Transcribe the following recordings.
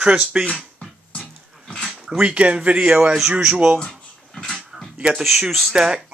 crispy. Weekend video as usual. You got the shoe stack.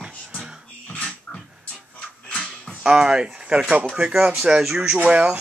Alright, got a couple pickups as usual.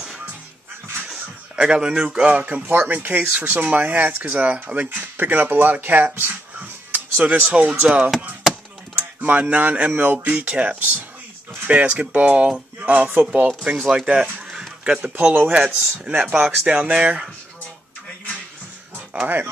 I got a new uh, compartment case for some of my hats because uh, I've been picking up a lot of caps. So this holds uh, my non-MLB caps. Basketball, uh, football, things like that. Got the polo hats in that box down there. Alright.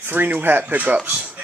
Three new hat pickups.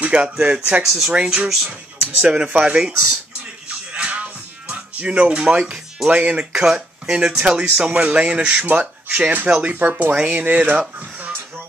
We got the Texas Rangers, 7 and 5 eighths. You know Mike laying a cut in the telly somewhere, laying a schmut. Champelli, purple, hanging it up.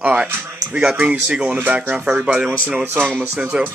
Alright, we got Beanie Sigel in the background for everybody that wants to know what song I'm listening to.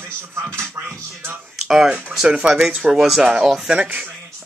Alright, 7 and 5 eighths, where was I? Authentic.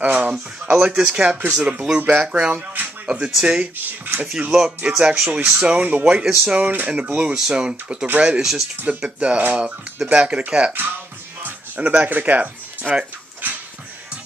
Um, I like this cap because of the blue background of the T. If you look, it's actually sewn. The white is sewn and the blue is sewn, but the red is just the the uh, the back of the cap. And the back of the cap. All right.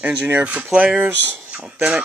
Engineered for players, authentic.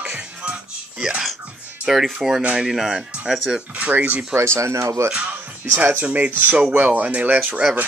Yeah, thirty-four ninety-nine. That's a crazy price, I know, but these hats are made so well and they last forever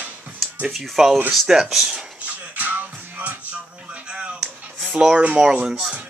if you follow the steps. Florida Marlins.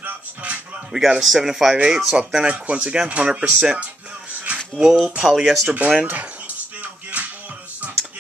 We got a 7 and 5 8 so authentic, once again, 100% wool polyester blend.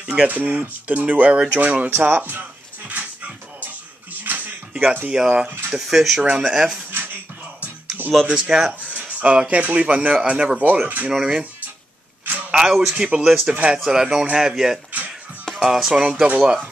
You got the, the new era joint on the top. You got the uh, the fish around the F. Love this cap. I uh, can't believe I, ne I never bought it. You know what I mean? I always keep a list of hats that I don't have yet, uh, so I don't double up.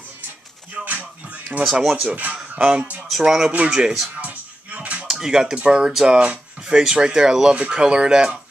Unless I want to. Um, Toronto Blue Jays. You got the bird's uh, face right there. I love the color of that.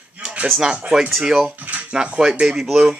It's not quite teal, not quite baby blue,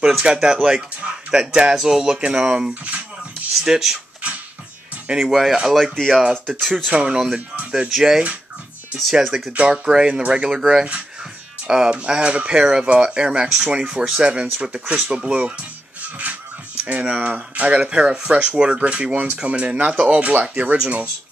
but it's got that like that dazzle looking um, stitch. Anyway, I like the uh, the two tone on the the J. It has like the dark gray and the regular gray. Um, I have a pair of uh, Air Max 24/7s with the crystal blue. And uh, I got a pair of freshwater Griffey ones coming in. Not the all black, the originals.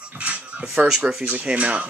The first Griffeys that came out.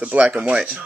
The black and white.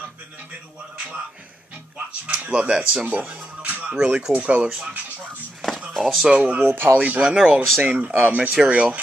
Love that symbol. Really cool colors. Also a wool poly blend. They're all the same uh, material.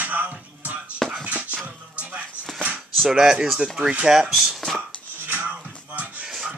So that is the three caps.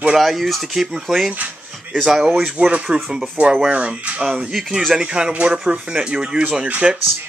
What I use to keep them clean is I always waterproof them before I wear them. Um, you can use any kind of waterproofing that you would use on your kicks.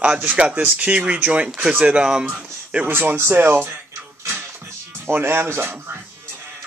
I just got this kiwi joint because it um it was on sale on Amazon,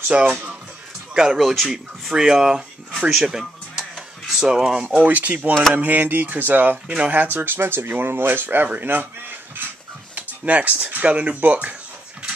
so got it really cheap, free uh free shipping. So um always keep one of them handy because uh you know hats are expensive. You want them to last forever, you know. Next, got a new book.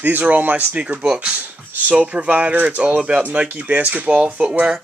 These are all my sneaker books. Sole Provider, it's all about Nike basketball footwear.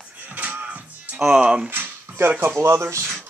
Um, got a couple others.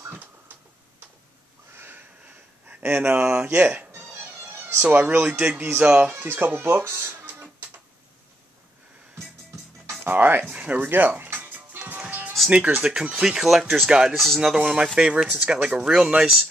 And uh, yeah. So I really dig these uh, these couple books. Alright, here we go. Sneakers, the complete collector's guide. This is another one of my favorites. It's got like a real nice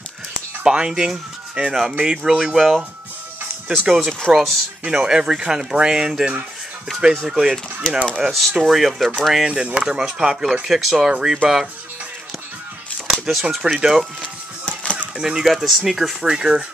binding and uh, made really well. This goes across, you know, every kind of brand and it's basically a you know a story of their brand and what their most popular kicks are, Reebok. But this one's pretty dope. And then you got the Sneaker Freaker,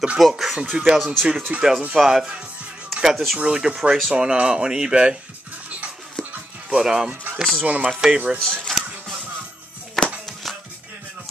the book from 2002 to 2005. Got this really good price on uh, on eBay. But um, this is one of my favorites.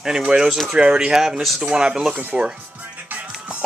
Anyway, those are the three I already have, and this is the one I've been looking for.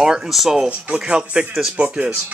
Art and Sole. Look how thick this book is.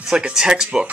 It's like a textbook.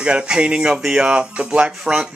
We got a painting of the uh, the black front,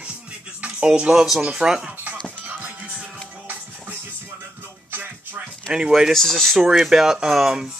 old loves on the front. Anyway, this is a story about um,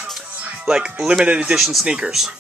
like limited edition sneakers,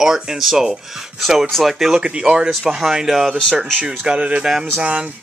art and sole. So it's like they look at the artist behind uh, the certain shoes. Got it at Amazon.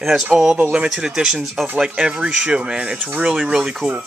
It has all the limited editions of like every shoe, man. It's really, really cool.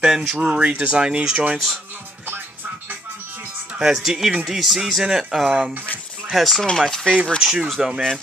Ben Drury designed these joints has D even DC's in it. Um, has some of my favorite shoes though, man.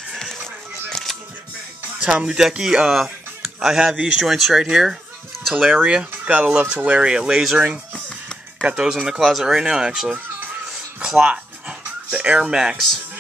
Tom Luedecke. Uh, I have these joints right here. Talaria. Gotta love Talaria. Lasering. Got those in the closet right now, actually. Clot. The Air Max.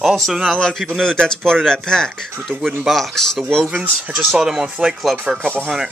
Also, not a lot of people know that that's part of that pack with the wooden box. The Wovens. I just saw them on Flight Club for a couple hundred.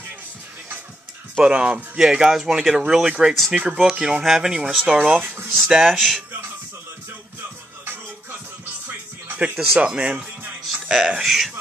But, um, yeah, guys want to get a really great sneaker book. You don't have any. You want to start off. Stash. Pick this up, man. Stash.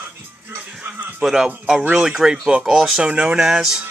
But uh, a really great book. Also known as.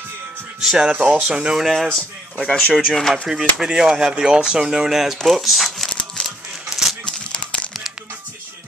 Shout out to Also Known As. Like I showed you in my previous video, I have the Also Known As books.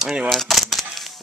Anyway,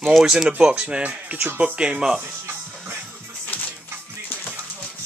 I'm always into books, man. Get your book game up.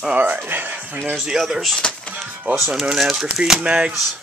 Alright, and there's the others. Also known as Graffiti Mags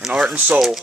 and Art and Sole.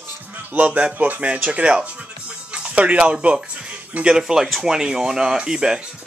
Love that book, man. Check it out. $30 book. You can get it for like 20 on uh, eBay.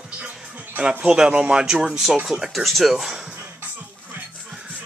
And I pulled out all my Jordan Sole collectors too.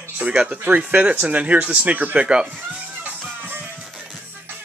So we got the three fitteds, and then here's the sneaker pickup.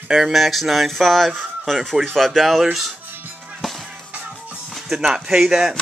Air Max 95. $145. Did not pay that.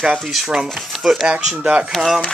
Got these from footaction.com.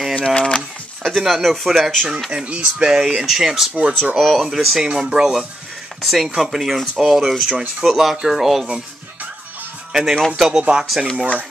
And um, I did not know Foot Action and Eastbay and Champ Sports are all under the same umbrella. Same company owns all those joints. Foot Locker, all of them. And they don't double box anymore.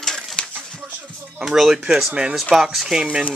I'm really pissed, man. This box came in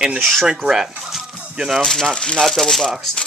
in the shrink wrap. You know, not not double boxed.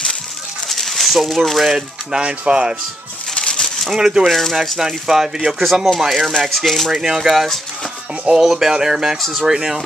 Solar Red 95s. I'm going to do an Air Max 95 video because I'm on my Air Max game right now, guys. I'm all about Air Maxes right now.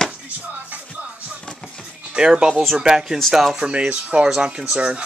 Air bubbles are back in style for me as far as I'm concerned.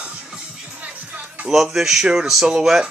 Love this shoe. The silhouette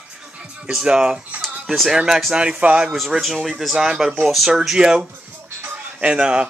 is uh, this Air Max 95 was originally designed by the boy Sergio, and uh,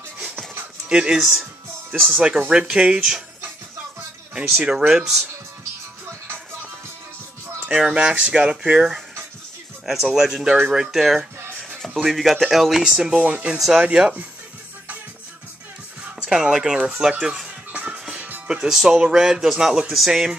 it is this is like a rib cage, and you see the ribs. Air Max you got up here. That's a legendary right there. I believe you got the LE symbol inside. Yep. It's kind of like a reflective. But the solar red does not look the same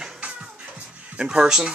in person.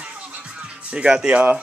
You got the uh,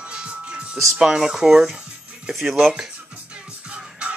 the spinal cord. If you look,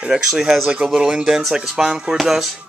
it actually has like a little indents like a spinal cord does.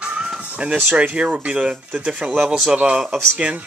And this right here would be the, the different levels of, uh, of skin.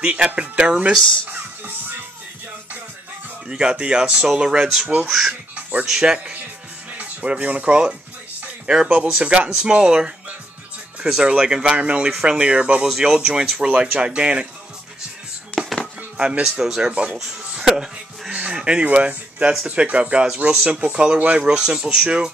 The epidermis you got the uh, solar red swoosh or check, whatever you want to call it. Air bubbles have gotten smaller because they're like environmentally friendly air bubbles. The old joints were like gigantic. I miss those air bubbles. anyway, that's the pickup, guys. Real simple colorway, real simple shoe.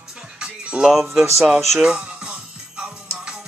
Love this uh, shoe.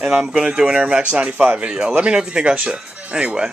And I'm going to do an Air Max 95 video. Let me know if you think I should. Anyway,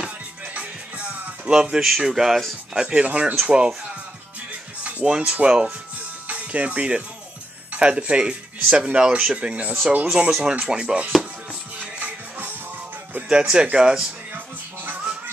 love this shoe, guys. I paid 112 112. Can't beat it. Had to pay $7 shipping now, so it was almost 120 bucks. But that's it, guys.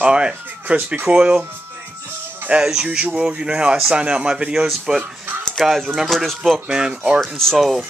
Alright, Crispy Coyle. As usual, you know how I sign out my videos, but guys, remember this book, man, Art and Sole.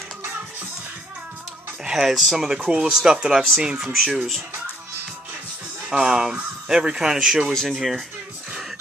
Has some of the coolest stuff that I've seen from shoes. Um, every kind of shoe was in here.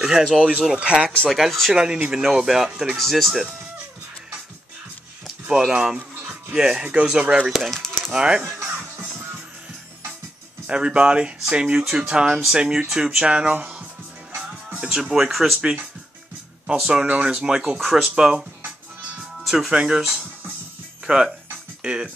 It has all these little packs, like I, shit I didn't even know about that existed. But um, yeah, it goes over everything. All right. Everybody, same YouTube time, same YouTube channel. It's your boy Crispy, also known as Michael Crispo. Two fingers. Cut it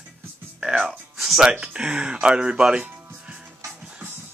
out. Psych. Alright, everybody.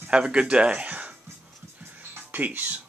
Have a good day. Peace.